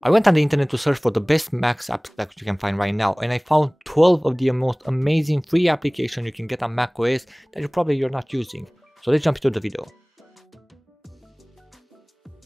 I went on the internet to search for the best Mac apps that you can find right now and I found 12 of the most amazing free applications you can get on macOS that you probably you're not using. So let's jump into the video.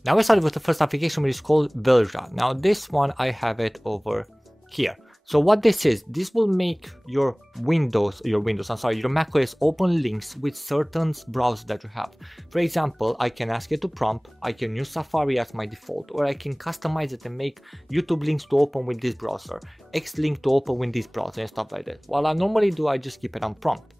Now we started with the first application which is called Velja. Now this one I have it over here. So what this is, this will make your Windows, your Windows, I'm sorry, your macOS open links with certain browsers that you have. For example, I can ask it to prompt, I can use Safari as my default, or I can customize it and make YouTube links to open with this browser, Xlink to open with this browser and stuff like that. What I normally do, I just keep it on prompt.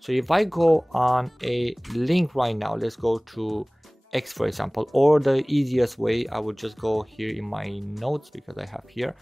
So if I go on a link right now, let's go to X for example, or the easiest way, I would just go here in my notes because I have here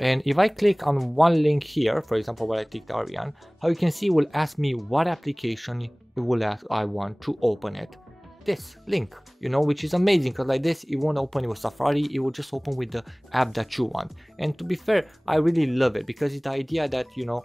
and if I click on one link here, for example, where I clicked Orion, how you can see it will ask me what application it will ask I want to open it. This link, you know, which is amazing because like this, it won't open with Safari, it will just open with the app that you want. And to be fair, I really love it because it's the idea that, you know,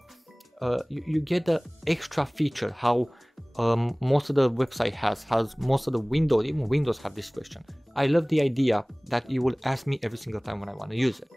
uh, you, you, get the extra feature how um, most of the website has has most of the windows even windows have this question i love the idea that it will ask me every single time when i want to use it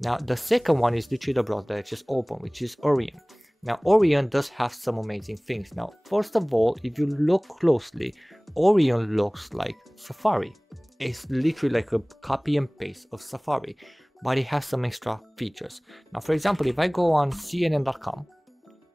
now the second one is literally the browser that I just opened, which is Orion. Now Orion does have some amazing things. Now first of all, if you look closely, Orion looks like Safari. It's literally like a copy and paste of Safari, but it has some extra features. Now for example, if I go on cnn.com,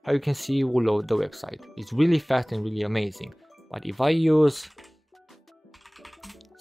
how you can see will load the website. It's really fast and really amazing. But if I use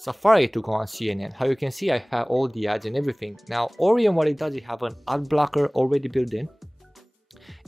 Safari to go on CNN. How you can see I have all the ads and everything. Now Orion what it does it have an ad blocker already built in.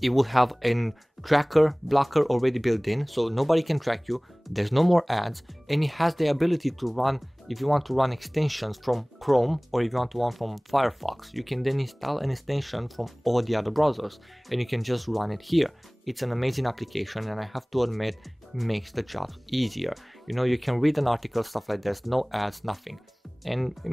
It will have an tracker blocker already built in so nobody can track you. There's no more ads and it has the ability to run if you want to run extensions from Chrome or if you want to run from Firefox. You can then install an extension from all the other browsers and you can just run it here. It's an amazing application and I have to admit makes the job easier you know you can read an article stuff like this no ads nothing. And in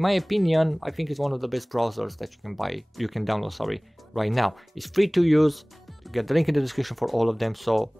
my opinion i think it's one of the best browsers that you can buy you can download sorry right now. It's free to use. You get the link in the description for all of them. So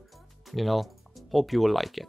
you know hope you will like it.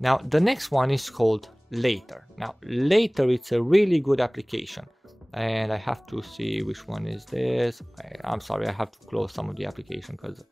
Now the next one is called later. Now later it's a really good application. And i have to see which one is this. I, am sorry i have to close some of the application because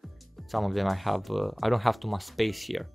some of them i have uh, i don't have too much space here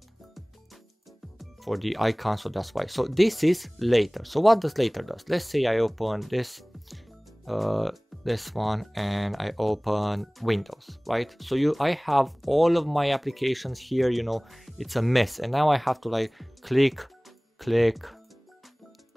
for the icon so that's why so this is later so what does later does let's say i open this uh, this one and I open Windows, right? So you, I have all of my applications here, you know, it's a mess. And now I have to like click, click,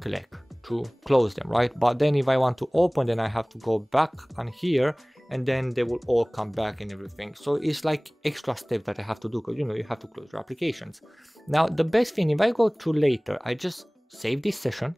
click to close them, right? But then if I want to open, then I have to go back on here and then they will all come back and everything. So it's like extra step that I have to do because you know you have to close your applications. Now the best thing if I go to later, I just save this session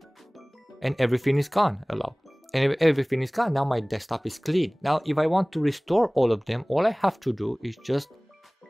and everything is gone. Allow. And everything is gone, now my desktop is clean. Now if I want to restore all of them, all I have to do is just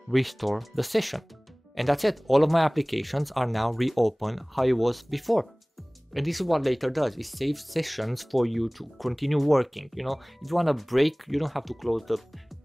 restore the session. And that's it. All of my applications are now reopened how it was before. And this is what later does. It saves sessions for you to continue working. You know, if you want to break, you don't have to close the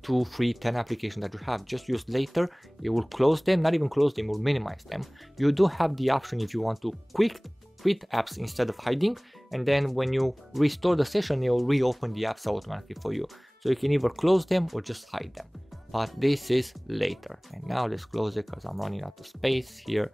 two, three ten applications that you have. Just use later. It will close them, not even close them, will minimize them. You do have the option if you want to quick quit apps instead of hiding. And then when you restore the session, it will reopen the apps automatically for you. So you can either close them or just hide them. But this is later. And now let's close it because I'm running out of space here.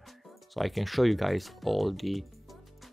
So I can show you guys all the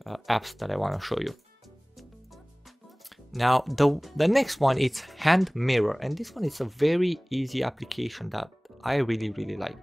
uh, apps that I want to show you. Now the, the next one is Hand Mirror and this one is a very easy application that I really really like.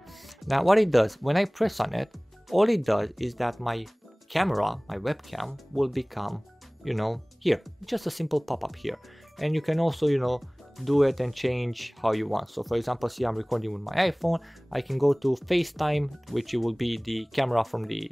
Now what it does, when I press on it, all it does is that my camera, my webcam will become, you know, here. Just a simple pop-up here. And you can also, you know, do it and change how you want. So for example, see I'm recording with my iPhone, I can go to FaceTime, which will be the camera from the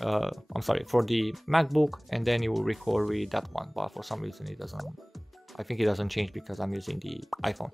uh, I'm sorry, for the MacBook, and then it will record with that one. But for some reason, it doesn't. I think it doesn't change because I'm using the iPhone.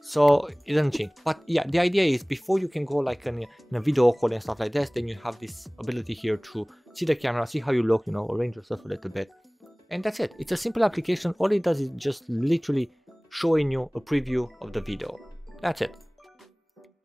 So it doesn't change. But yeah, the idea is before you can go like in a, in a video call and stuff like this, then you have this ability here to see the camera, see how you look, you know, arrange yourself a little bit. And that's it. It's a simple application. All it does is just literally showing you a preview of the video. That's it.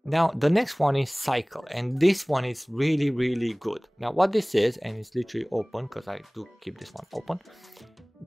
Now the next one is Clyde and this one is really really good. Now what this is and it's literally open because I do keep this one open.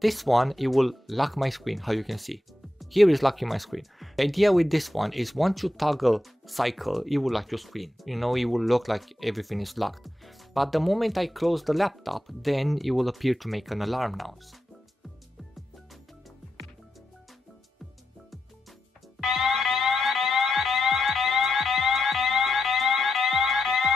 this one, it will lock my screen, how you can see. Here is locking my screen. The idea with this one is once you toggle Clyde, it will lock your screen. You know, it will look like everything is locked. But the moment I close the laptop, then it will appear to make an alarm noise.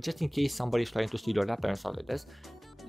Just in case somebody is trying to steal your laptop and stuff like this,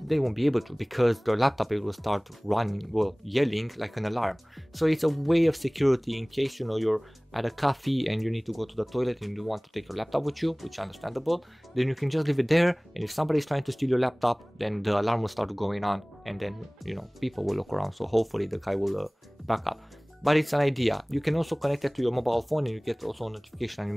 they won't be able to because their laptop will start running, well, yelling like an alarm. So it's a way of security in case you know you're at a cafe and you need to go to the toilet and you want to take your laptop with you, which is understandable. Then you can just leave it there, and if somebody is trying to steal your laptop, then the alarm will start going on, and then you know people will look around. So hopefully the guy will uh, back up. But it's an idea. You can also connect it to your mobile phone and you get also a notification on your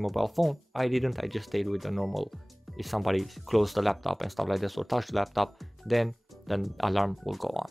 mobile phone. I didn't, I just stayed with the normal if somebody closed the laptop and stuff like this or touched the laptop, then the alarm will go on.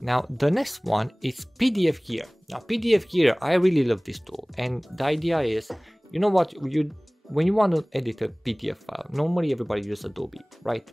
Now the next one is PDF Gear. Now PDF Gear, I really love this tool and the idea is, you know what, you when you want to edit a PDF file, normally everybody uses Adobe, right?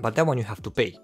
But that one you have to pay.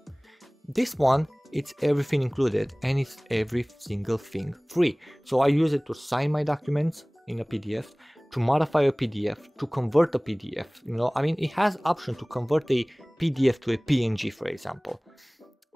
This one, it's everything included and it's every single thing free. So I use it to sign my documents in a PDF, to modify a PDF, to convert a PDF. You know, I mean, it has option to convert a PDF to a PNG, for example.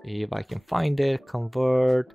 If I can find it, convert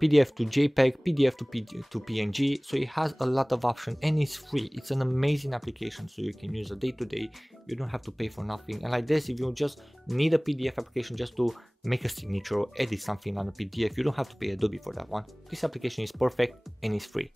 PDF to JPEG, PDF to, to PNG. So it has a lot of options and it's free. It's an amazing application. So you can use it day to day. You don't have to pay for nothing. And like this, if you just need a PDF application just to make a signature or edit something on a PDF, you don't have to pay Adobe for that one. This application is perfect and it's free.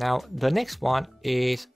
Now, the next one is,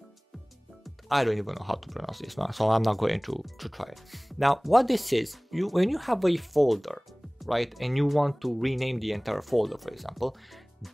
I don't even know how to pronounce this one, so I'm not going to, to try it. Now, what this is, you when you have a folder, right, and you want to rename the entire folder, for example,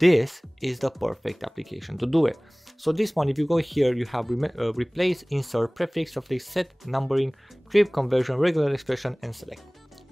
this is the perfect application to do it. So this one, if you go here, you have re uh, replace, insert, prefix, suffix, set, numbering, trip, conversion, regular expression, and select.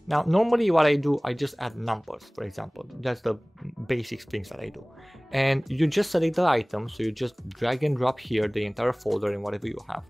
Now, normally what I do, I just add numbers, for example. That's the basic things that I do. And you just select the item, so you just drag and drop here the entire folder and whatever you have.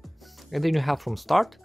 And then you have from start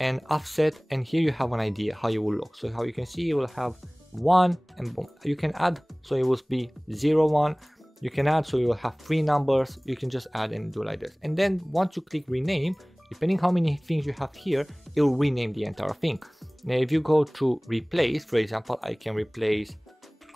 and offset, and here you have an idea how you will look. So how you can see, you will have one and boom. You can add, so it will be zero, one. You can add, so you will have three numbers. You can just add and do like this. And then once you click rename, depending how many things you have here, it will rename the entire thing. Now, if you go to replace, for example, I can replace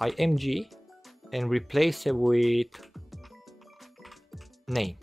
img and replace it with name.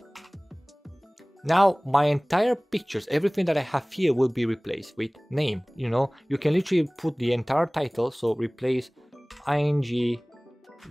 Now my entire pictures, everything that I have here will be replaced with name. You know, you can literally put the entire title. So replace ing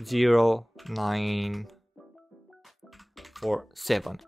0947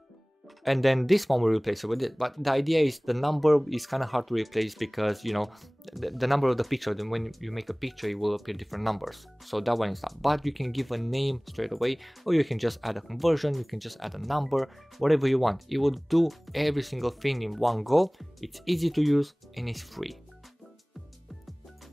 and then this one will replace it. With it but the idea is the number is kind of hard to replace because you know the, the, number of the picture then when you make a picture it will appear different numbers. So that one is not but you can give a name straight away or you can just add a conversion you can just add a number whatever you want. It will do every single thing in one go. It's easy to use and it's free.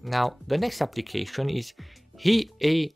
Now the next application is HEIC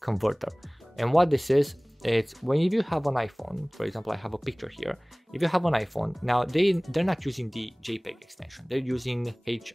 converter. And what this is it's when if you have an iphone for example i have a picture here. If you have an iphone now they they're not using the jpeg extension. They're using heic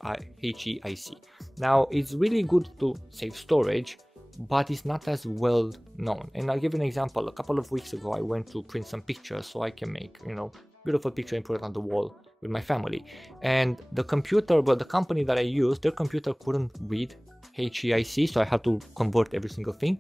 now it's really good to save storage but it's not as well known. And i'll give you an example. A couple of weeks ago i went to print some pictures so i can make you know beautiful picture and put it on the wall with my family. And the computer well the company that i used their computer couldn't read heic so i had to convert every single thing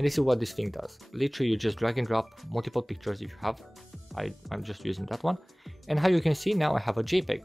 and this is what this thing does. Literally, you just drag and drop multiple pictures if you have. I, I'm just using that one. And how you can see now I have a JPEG.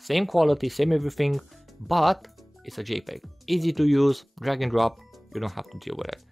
Same quality, same everything, but it's a JPEG. Easy to use, drag and drop, you don't have to deal with it.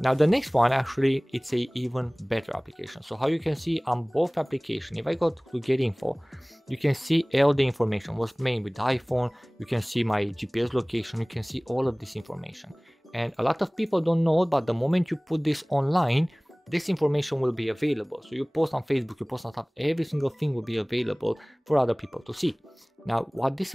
Now the next one actually it's a even better application. So how you can see on both application, if I go to get info, you can see all the information was made with the iPhone. You can see my GPS location. You can see all of this information. And a lot of people don't know, but the moment you put this online, this information will be available. So you post on Facebook, you post on top, every single thing will be available for other people to see. Now, what this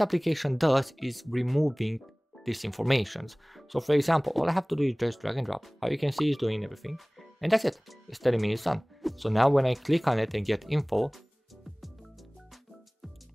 application does is removing these informations. So for example, all I have to do is just drag and drop. How you can see is doing everything. And that's it. It's telling me it's done. So now when I click on it and get info,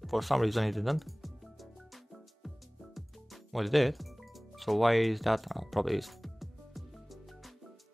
for some reason it didn't. What is it? So why is that? Oh, probably is.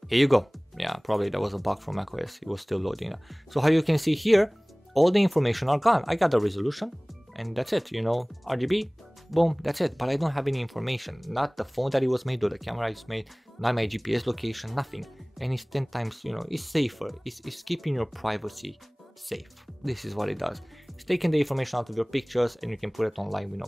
Here you go. Yeah, probably that was a bug from macOS. It was still loading. So how you can see here, all the information are gone. I got the resolution and that's it. You know, RGB, boom, that's it. But I don't have any information. Not the phone that it was made or the camera is made, not my GPS location, nothing. And it's 10 times, you know, it's safer. It's, it's keeping your privacy safe. This is what it does. It's taking the information out of your pictures and you can put it online with no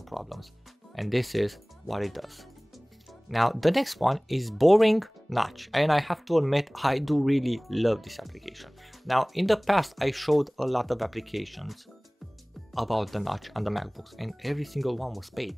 problems. And this is what it does. Now, the next one is boring notch. And I have to admit, I do really love this application. Now, in the past, I showed a lot of applications about the notch on the MacBooks and every single one was paid.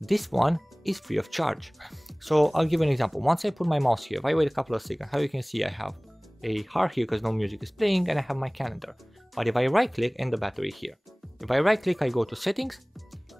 This one is free of charge. So I'll give an example. Once I put my mouse here, if I wait a couple of seconds, how you can see I have a heart here because no music is playing and I have my calendar. But if I right click and the battery here, if I right click, I go to settings.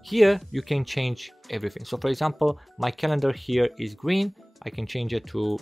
Here you can change everything. So for example, my calendar here is green. I can change it to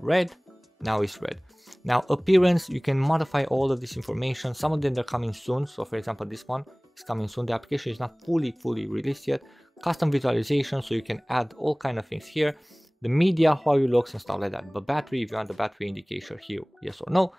red. Now it's red. Now appearance, you can modify all of this information. Some of them are coming soon. So for example, this one is coming soon. The application is not fully, fully released yet. Custom visualization, so you can add all kind of things here. The media, how it looks and stuff like that. The battery, if you want the battery indicator here, yes or no.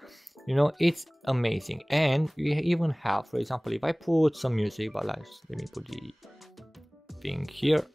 You know, it's amazing. And you even have, for example, if I put some music, but let's, let me put the thing here.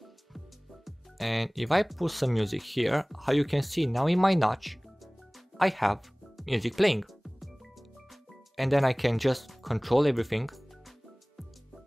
And if I put some music here, how you can see now in my notch, I have music playing. And then I can just control everything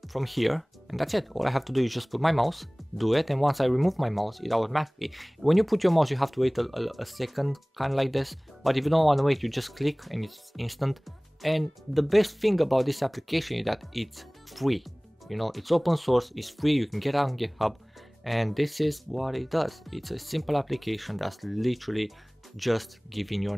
from here and that's it. All I have to do is just put my mouse, do it, and once I remove my mouse, it automatically. When you put your mouse, you have to wait a, a, a second, kind of like this. But if you don't want to wait, you just click and it's instant. And the best thing about this application is that it's free. You know, it's open source, it's free, you can get it on GitHub. And this is what it does. It's a simple application that's literally just giving your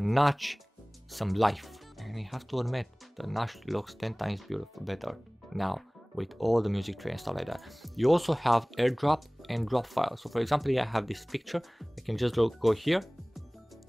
notch some life. And you have to admit, the notch looks 10 times beautiful better now with all the music tray and stuff like that. You also have airdrop and drop files. So for example, I have this picture, I can just go here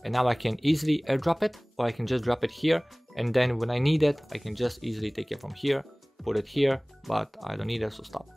and now I can easily airdrop it or I can just drop it here. And then when I need it, I can just easily take it from here, put it here, but I don't need it, so stop.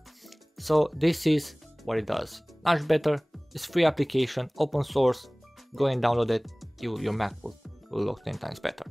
So this is what it does. Much better, it's free application, open source, go and download it, you, your Mac will, will look 10 times better.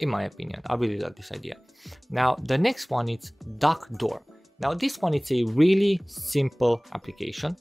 In my opinion, I really like this idea. Now, the next one is Dock Door. Now, this one is a really simple application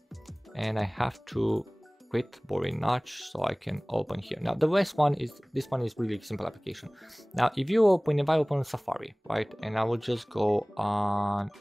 and I have to quit boring notch so I can open here. Now, the best one is, this one is really simple application. Now, if you open, if I open Safari, right, and I will just go on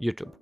YouTube.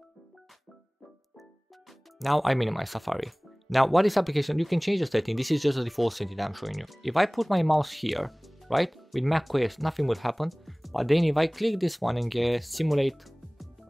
Now I minimize Safari. Now, what is application? You can change the setting. This is just a default setting I'm showing you. If I put my mouse here, right, with macOS, nothing would happen. But then if I click this one and get simulate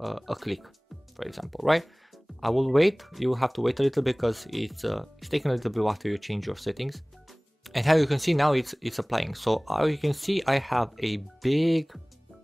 uh, a click, for example, right? I will wait. You have to wait a little bit because it's uh, it's taking a little bit after you change your settings. And how you can see now it's it's applying. So as you can see I have a big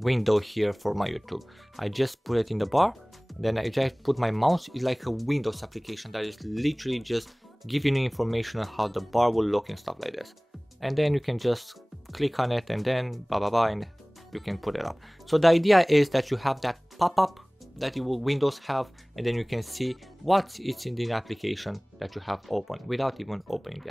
window here for my YouTube. I just put it in the bar. Then I just put my mouse. It's like a Windows application that is literally just giving you information on how the bar will look and stuff like this. And then you can just click on it and then blah blah blah and you can put it up. So the idea is that you have that pop-up that you will Windows have and then you can see what is in the application that you have open without even opening the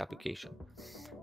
application.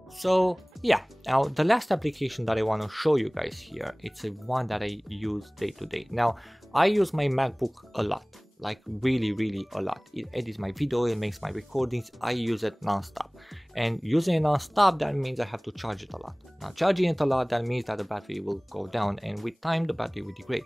So yeah, now the last application that I want to show you guys here, it's a one that I use day to day. Now I use my MacBook a lot, like really, really a lot. It edits my video, it makes my recordings, I use it non-stop. And using it non-stop, that means I have to charge it a lot. Now charging it a lot, that means that the battery will go down and with time the battery will degrade.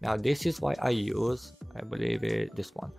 Now this is why I use, I believe it, this one,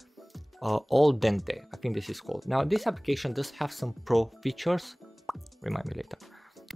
uh, Aldente, I think this is called. Now this application does have some pro features, remind me later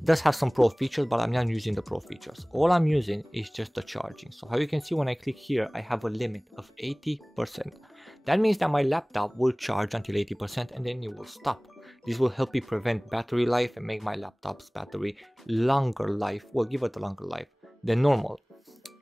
does have some pro features but i'm not using the pro features. All i'm using is just the charging. So how you can see when i click here i have a limit of 80 percent. That means that my laptop will charge until 80 percent and then it will stop. This will help me prevent battery life and make my laptop's battery longer life well give it a longer life than normal.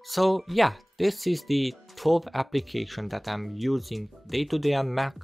So yeah this is the 12 application that i'm using day to day on mac.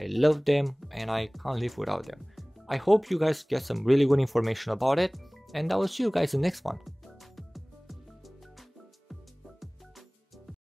I love them and i can't live without them I hope you guys get some really good information about it and I will see you guys in the next one.